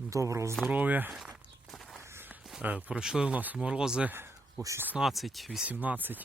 Доброго здоров'я. Е, Пройшли у нас морози по 16-18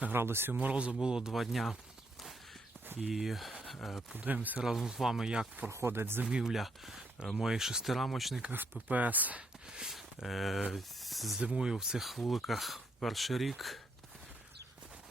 градусів морозу було два дня. І е, подивимося разом з вами, як проходить зимівля е, моїх шестирамочників ППС. Е, Зимую в цих вуликах перший рік.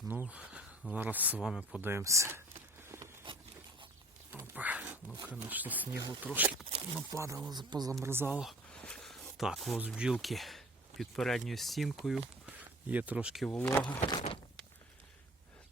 Ну, зараз з вами подивимося. Опа, ну, конечно, снігу трошки нападало, позамерзало. Так, ось бджілки під передньою стінкою. Є трошки волога.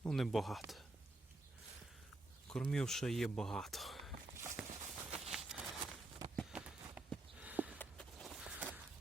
Ну, не багато. Кормів ще є багато.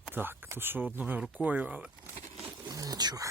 Так, то що одною рукою, але нічого.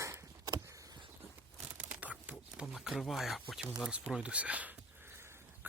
Так, понакриваю, а потім зараз пройдуся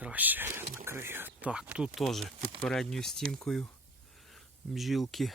краще накрию. Так, тут теж під передньою стінкою бджілки.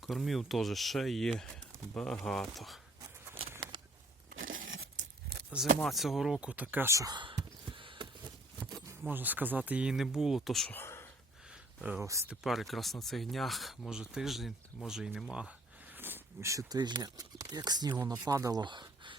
Кормів теж ще є багато. Зима цього року така, що можна сказати її не було, то що е, ось тепер якраз на цих днях, може тиждень, може і нема. Ще тижня, як снігу нападало,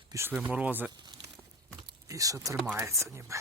пішли морози і ще тримається ніби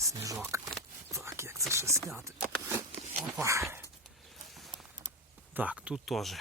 сніжок. Так, як це ще зняти? Опа. Так, тут теж.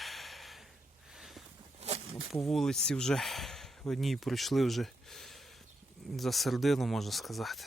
Ну, По вулиці вже в одній пройшли вже за середину, можна сказати.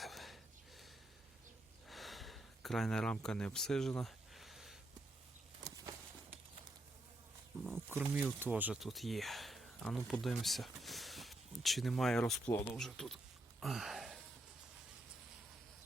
Крайня рамка не обсижена. Ну, кормів теж тут є. А ну подивимося, чи немає розплоду вже тут.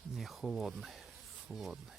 Ні, холодний. Холодний.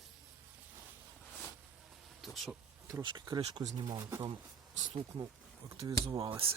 То що трошки кришку знімав, там стукнув, активізувалося.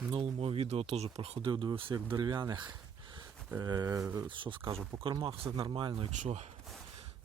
В минулому відео теж проходив, дивився як дерев'яних. Е, що скажу, по кормах все нормально, якщо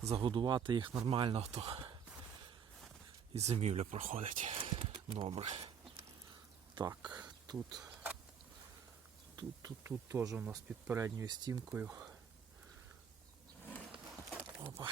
загодувати їх нормально, то і зимівля проходить. Добре. Так, тут, тут, тут, тут теж у нас під передньою стінкою. Опа.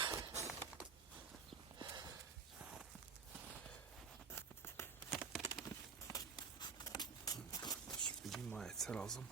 Піднімається разом.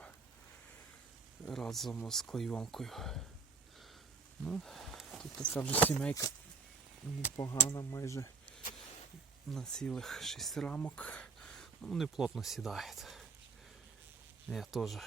Разом з клейонкою. Ну, тут така вже сімейка непогана майже на цілих 6 рамок. Ну, вони плотно сідають. Я теж.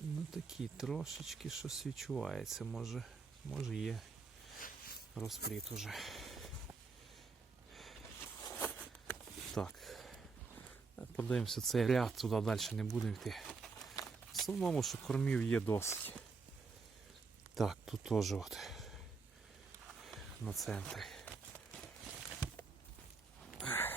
Ну такі трошечки щось відчувається, може, може є розпліт уже. Так. Подивимося цей ряд, туди далі не будемо йти. В основному, що кормів є досить. Так, тут теж от на центрі.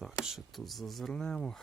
Так, ще тут зазирнемо.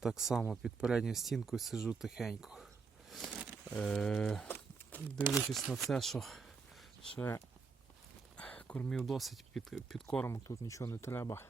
Так само під передньою стінкою сижу тихенько. Е, дивлячись на це, що ще кормів досить під, під кормок, тут нічого не треба.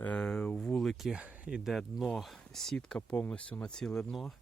Е, вулики йде дно, сітка повністю на ціле дно.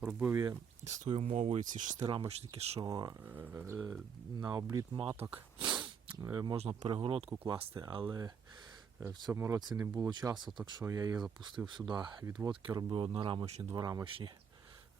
Робив я з тою мовою ці шестирамочники, що е, на обліт маток е, можна перегородку класти, але В цьому році не було часу, так що я її запустив сюди. Відводки робив однорамочні, дворамочні,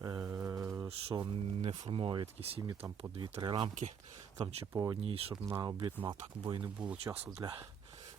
е, що не формовує такі сім'ї там по 2-3 рамки там чи по одній, щоб на обліт маток, бо і не було часу для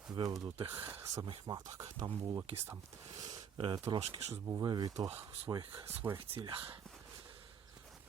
виводу тих самих маток. Там було якісь там е, трошки щось був вивід, то в своїх, своїх цілях.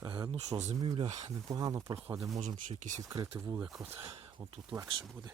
Е, Ну що, зимівля непогано проходить, можемо ще якийсь відкрити вулик, от, от тут легше буде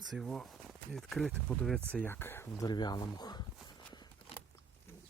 це його відкрити, подивитися як в дерев'яному.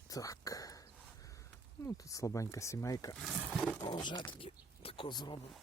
Так. Ну тут слабенька сімейка. Вже тоді тако зробимо.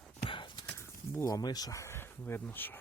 Була миша, видно, що.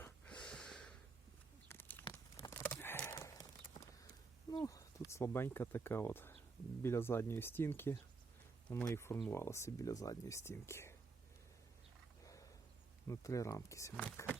Ну, тут слабенька така от біля задньої стінки. Воно і формувалося біля задньої стінки. Ну, три рамки сімейка.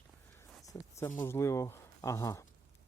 Це, це можливо. Ага,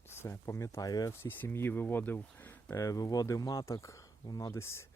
все, пам'ятаю. Я всі сім'ї виводив е, виводив маток, вона десь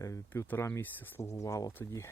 е, півтора місяця слугувала тоді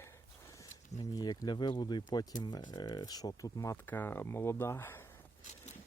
мені як для виводу, і потім е, що тут матка молода.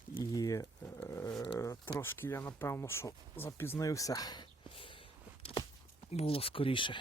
І е, трошки я напевно, що запізнився. Було скоріше,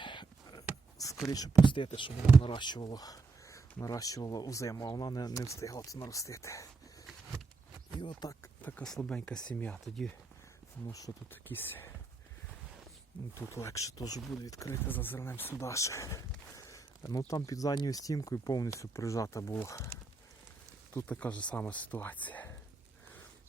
скоріше пустити, щоб вона наращувала, наращувала зиму, а вона не, не встигла це наростити. І отак така слабенька сім'я. Тоді, ну що тут якісь. Ну, тут легше теж буде відкрити зазирнем сюди ще. Ну там під задньою стінкою повністю прижата було. Тут така ж сама ситуація.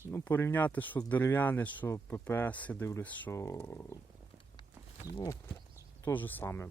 Ну, порівняти, що дерев'яне, що ППС, я дивлюсь, що ну, то же саме.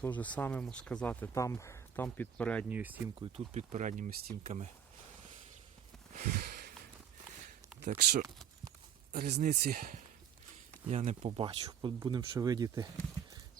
То же саме можна сказати. Там, там під передньою стінкою, тут під передніми стінками. Так що різниці я не побачу. Будемо ще видіти,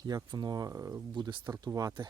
як воно е, буде стартувати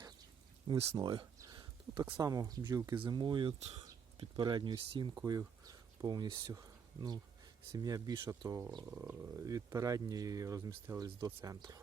весною. Тут так само бджілки зимують під передньою стінкою повністю. Ну, сім'я більша, то е, від передньої розмістились до центру.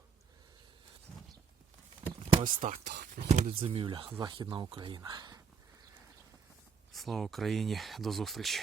Ось так то проходить зимівля Західна Україна. Слава Україні, до зустрічі!